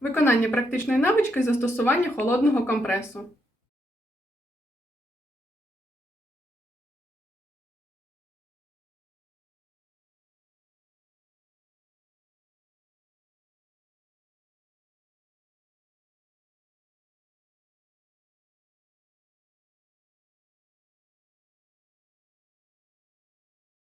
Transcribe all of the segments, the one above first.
Виконання практичної навички застосування холодного компресу.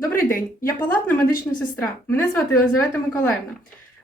Добрий день, я палатна медична сестра. Мене звати Єлизавета Миколаївна.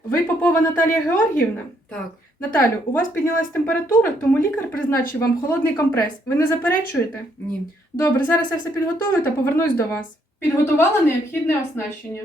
Ви Попова Наталія Георгіївна? Так, Наталю, у вас піднялась температура, тому лікар призначив вам холодний компрес. Ви не заперечуєте? ні. Добре, зараз я все підготую та повернусь до вас. Підготувала необхідне оснащення.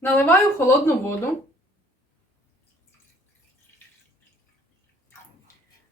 Наливаю холодну воду.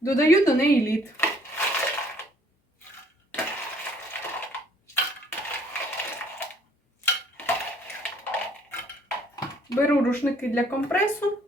Додаю до неї лід. Беру рушники для компресу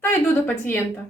та йду до пацієнта.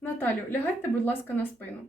Наталю, лягайте, будь ласка, на спину.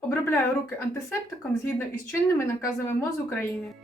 Обробляю руки антисептиком згідно із чинними наказами МОЗ України.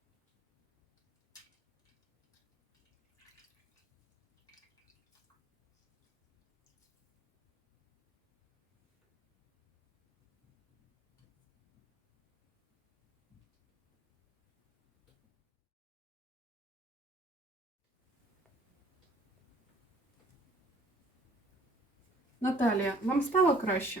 Наталія, вам стало краще?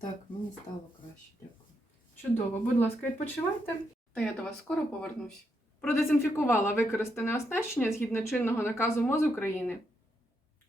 Так, мені стало краще, дякую. Чудово, будь ласка, відпочивайте, та я до вас скоро повернусь. Продезінфікувала використане оснащення згідно чинного наказу МОЗ України.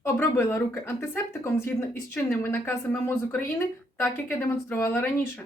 Обробила руки антисептиком згідно із чинними наказами МОЗ України, так як я демонструвала раніше.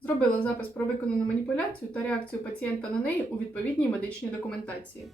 Зробила запис про виконану маніпуляцію та реакцію пацієнта на неї у відповідній медичній документації.